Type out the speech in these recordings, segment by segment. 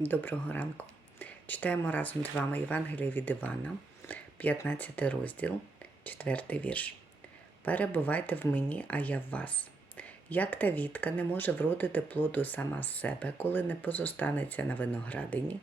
Доброго ранку. Читаємо разом з вами Євангеліє від Івана, 15 розділ, 4 вірш. Перебувайте в мені, а я в вас. Як та вітка не може вродити плоду сама з себе, коли не позостанеться на виноградині,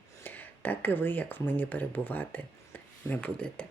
так і ви, як в мені перебувати, не будете.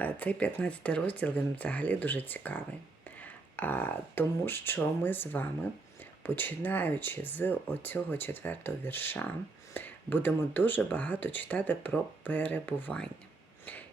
Е, Цей 15 розділ він взагалі дуже цікавий, тому що ми з вами, починаючи з оцього четвертого вірша, будемо дуже багато читати про перебування.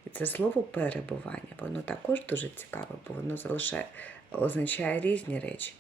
І це слово перебування, воно також дуже цікаве, бо воно залишає, означає різні речі.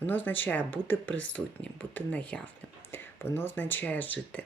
Воно означає бути присутнім, бути наявним. Воно означає жити.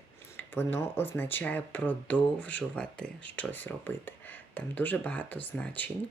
Воно означає продовжувати щось робити. Там дуже багато значень.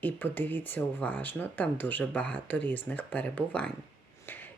І подивіться уважно, там дуже багато різних перебувань.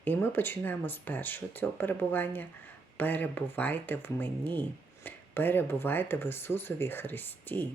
І ми починаємо з першого цього перебування. Перебувайте в мені, перебувайте в Ісусові Христі.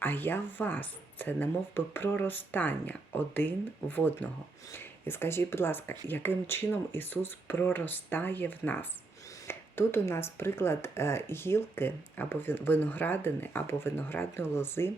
А я в вас. Це не мов би проростання один в одного. І скажіть, будь ласка, яким чином Ісус проростає в нас? Тут у нас приклад е, гілки або виноградини, або виноградної лози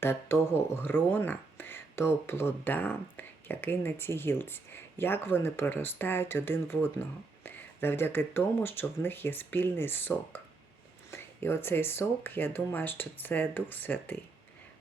та того грона, того плода, який на цій гілці. Як вони проростають один в одного? Завдяки тому, що в них є спільний сок. І оцей сок, я думаю, що це Дух Святий,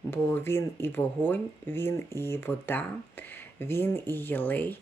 бо він і вогонь, він і вода, він і єлей.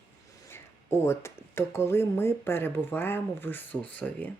От, то коли ми перебуваємо в Ісусові,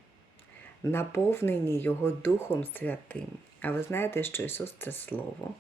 наповнені Його Духом Святим, а ви знаєте, що Ісус це Слово,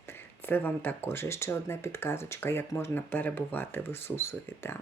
це вам також ще одна підказочка, як можна перебувати в Ісусові. Да?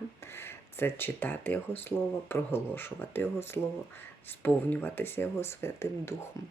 Це читати Його Слово, проголошувати Його Слово, сповнюватися Його Святим Духом.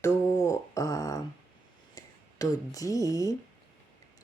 То а, тоді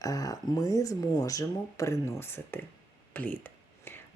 а, ми зможемо приносити плід.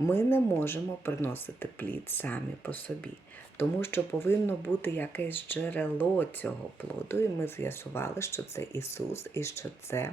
Ми не можемо приносити плід самі по собі, тому що повинно бути якесь джерело цього плоду, і ми з'ясували, що це Ісус і що це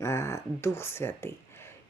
а, Дух Святий.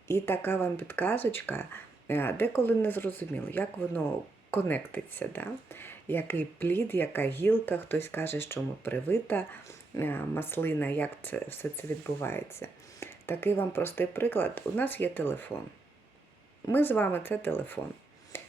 І така вам підказочка, а, деколи не зрозуміло, як воно конектиться. Да? Який плід, яка гілка, хтось каже, що ми привита а, маслина, як це все це відбувається. Такий вам простий приклад. У нас є телефон. Ми з вами це телефон.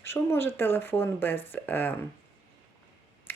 Що може телефон без е,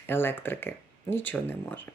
електрики? Нічого не може.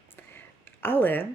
Але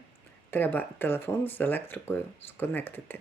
треба телефон з електрикою сконектити.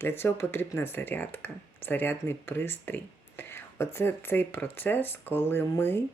Для цього потрібна зарядка, зарядний пристрій. Оце цей процес, коли ми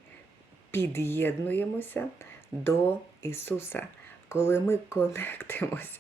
під'єднуємося до Ісуса, коли ми конектимося,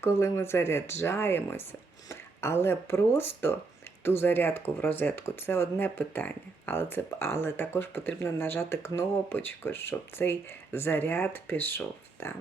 коли ми заряджаємося. Але просто ту зарядку в розетку це одне питання. Але, це, але також потрібно нажати кнопочку, щоб цей заряд пішов. Так?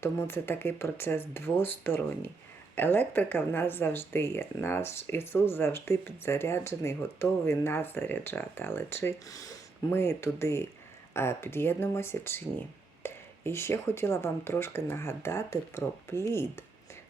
Тому це такий процес двосторонній. Електрика в нас завжди є. Наш Ісус завжди підзаряджений, готовий нас заряджати. Але чи ми туди під'єднуємося чи ні? І ще хотіла вам трошки нагадати про плід,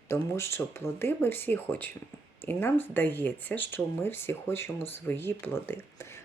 тому що плоди ми всі хочемо. І нам здається, що ми всі хочемо свої плоди.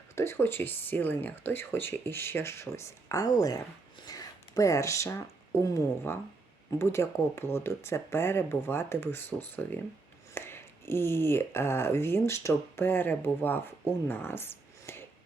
Хтось хоче зцілення, хтось хоче іще щось. Але перша умова будь-якого плоду це перебувати в Ісусові. І е, Він, щоб перебував у нас.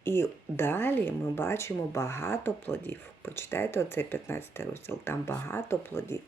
І далі ми бачимо багато плодів. Почитайте оцей 15 розділ, там багато плодів.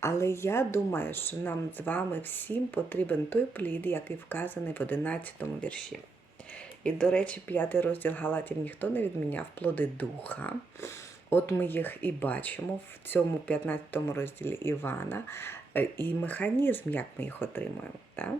Але я думаю, що нам з вами всім потрібен той плід, який вказаний в 11 вірші. І, до речі, п'ятий розділ Галатів ніхто не відміняв плоди духа. От ми їх і бачимо в цьому 15 розділі Івана, е, і механізм, як ми їх отримуємо. Так?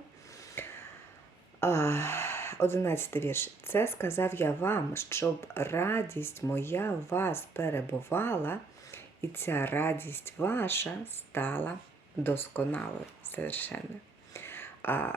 11 вірш. Це сказав я вам, щоб радість моя в вас перебувала, і ця радість ваша стала досконалою, совершенно. А,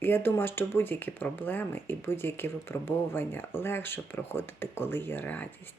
я думаю, що будь-які проблеми і будь-які випробовування легше проходити, коли є радість.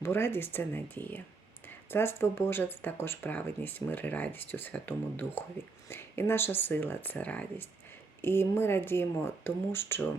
Бо радість це надія. Царство Боже це також праведність, мир і радість у Святому Духові. І наша сила це радість. І ми радіємо тому, що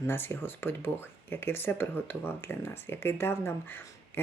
в нас є Господь Бог, який все приготував для нас, який дав нам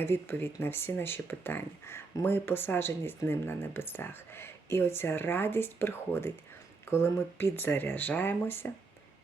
відповідь на всі наші питання. Ми посаджені з ним на небесах. І оця радість приходить, коли ми підзаряджаємося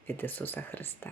від Ісуса Христа.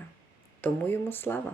Тому йому слава!